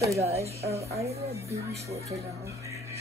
Hey guys, um, I am a baby shorts right now,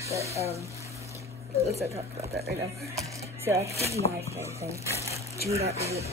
but um, let's not talk about that right now. So I can live thing. Do not read it.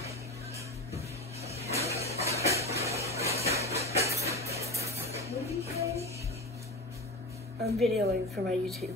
I'm videoing for my YouTube.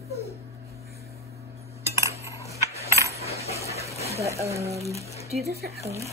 But um, do this at home.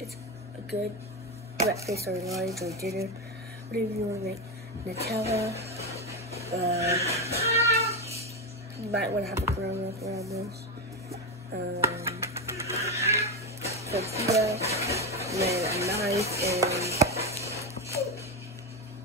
It's a good breakfast or lunch or dinner, whatever you want to make. Nutella. Uh, you might want to have a grown up around this. Um, tortilla, and then a knife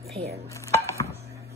and pan.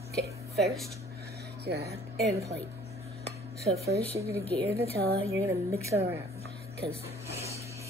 Okay, first, you're gonna have and plate. So first, you're gonna get your Nutella. You're gonna mix it around because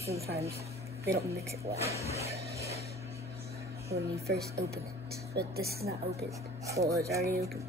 sometimes they don't mix it well when you first open it. But this is not open. Well, it's already open.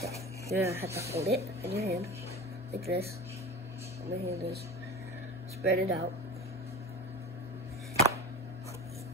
So you're gonna have to hold it in your hand, like this. My hand is. Spread it out.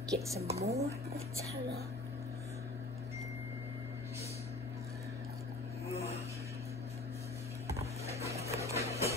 Get some more Nutella.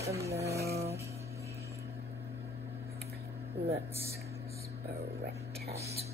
And now, let's spread that.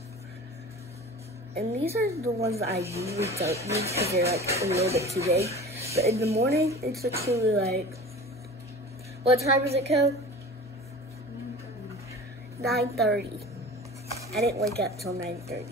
And these are the ones that I usually don't use because they're like a little bit too big. But in the morning, it's actually like, what time is it, Co? 9.30. I didn't wake up till 9.30.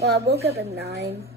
Well, I woke up at 9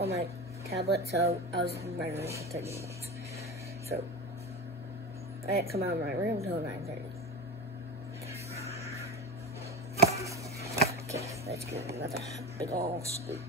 on my tablet, so I was in my room for 30 minutes. So, I didn't come out of my room until 9.30. Let's get another big old scoop.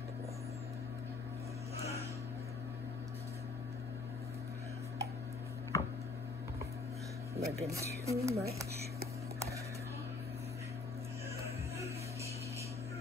Might have been too much.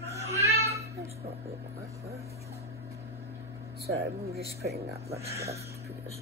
Not. So I'm just putting that much left because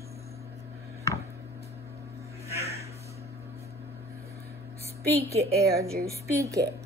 Speak it, Andrew. Speak it.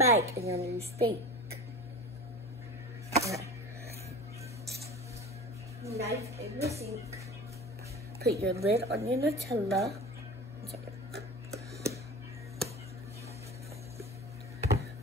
Spike, Andrew. Speak. Okay. Knife in the sink. Put your lid on your Nutella.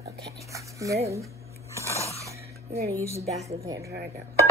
Okay. Then you're gonna use the back of the pan right now.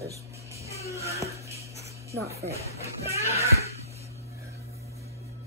It's not fair.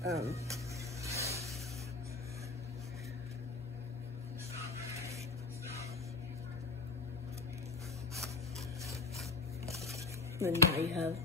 Um. And now you have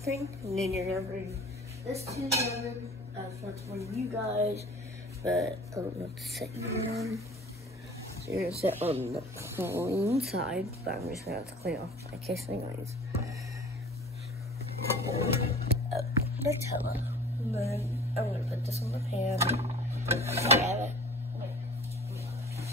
thing, and then you're gonna bring this to the oven. Uh, that's one of you guys, but I don't know what to set you on. So you're gonna sit on the clean side, but I'm just gonna have to clean off my casing anyways. Uh, Nutella. And then I'm gonna put this on the pan. I have it. Wait,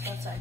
one side.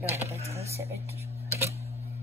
No, that's gonna sit right there.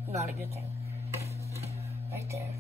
Not a good thing. There.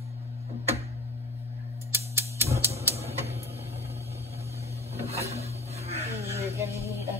You're gonna need a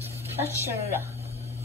spatula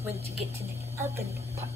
when you get to the oven part.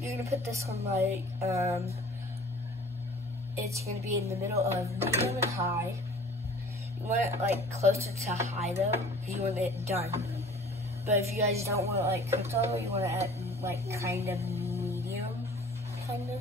You're gonna put this on like um it's gonna be in the middle of medium and high. You want it like closer to high though, because you want it done. But if you guys don't want it like cooked all the way, you want it at like kind of kind of.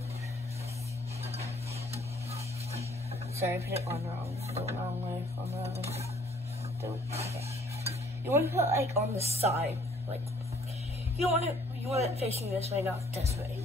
Sorry, I put it on wrong, the wrong way, on the wrong way. Don't, okay. You want to put like on the side, like you want it, you want it facing this way, not this way,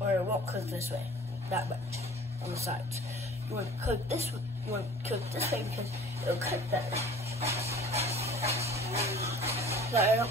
or it won't cook this way that much on the sides. You want to cook this way, you want to cook this way because it'll cook better. So I don't.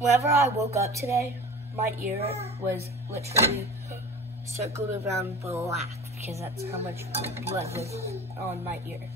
Whenever I woke up today, my ear was literally circled around black because that's how much blood was on my ear.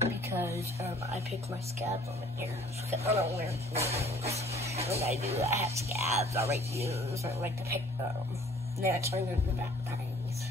Because um, I picked my scabs on my ears. I don't wear earrings. When I do, I have scabs on my ears. I like to pick them. Then I turn into back times.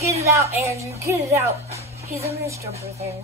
Get it out, Andrew. Get it out. He's in his jumper thing.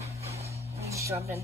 He's jumping.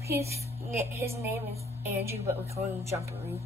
His, his name is Andrew, but we call him Jumperoo.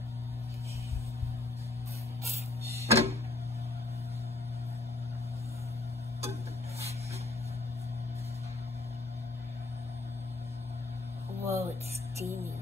Whoa, it's steaming.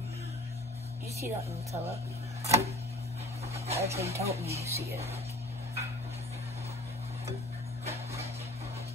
You see that Nutella? Actually, don't need to see it.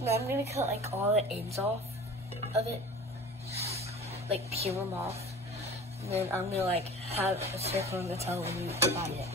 Now I'm gonna cut like all the ends off of it, like peel them off, and then I'm gonna like have a circle of Nutella when you bite it.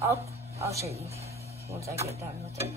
I'll I'll show you once I get done with it.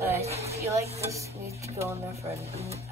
I feel like this needs to go in there for an,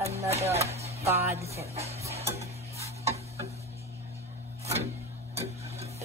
another like five. And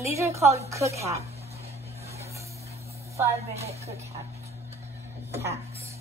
these are called cook hack. Five minute cook hack hacks.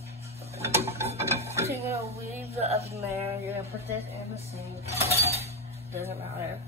So you're gonna leave the oven there. You're gonna put this in the sink. Doesn't matter.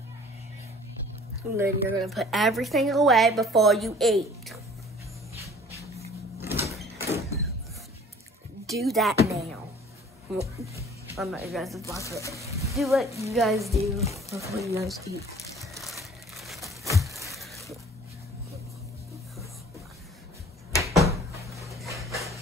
And then you're gonna put everything away before you eat. do that now. I'm not your guys' boss, but do what you guys do before you guys eat.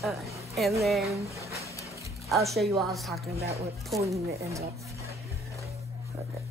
Uh, and then I'll show you what I was talking about with pulling the ends up. Okay.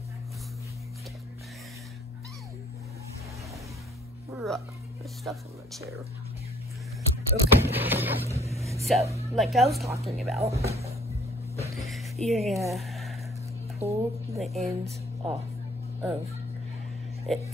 There's stuff in the chair. Okay. So, like I was talking about, you're gonna pull the ends off of it.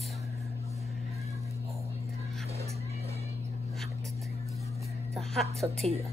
The hot tortilla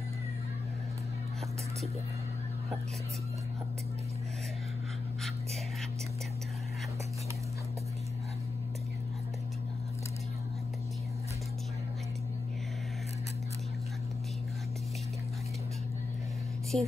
hot hot hot hot See,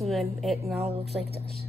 and then it now looks like this.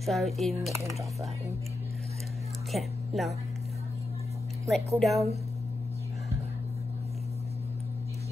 So I would even the end off that one. Okay, now let go down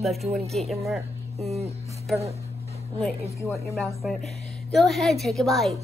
but if you want to get your mouth mm, burnt, wait, if you want your mouth burnt, go ahead, take a bite.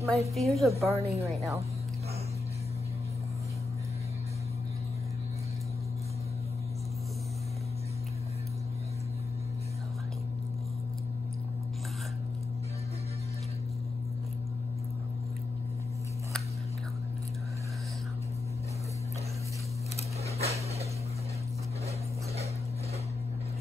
My fingers are burning right now.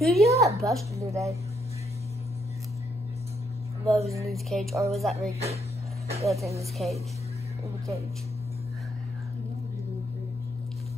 Who you got busted today? That was in his cage, or was that Ricky? That's in his cage. In the cage.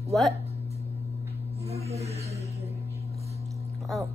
What? Oh.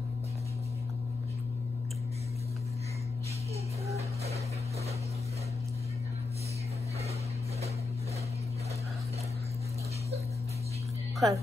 Okay.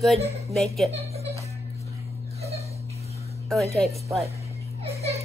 Good. Make it. Oh, Only takes but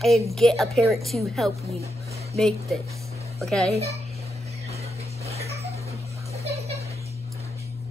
and get a parent to help you make this. Okay?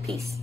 Peace.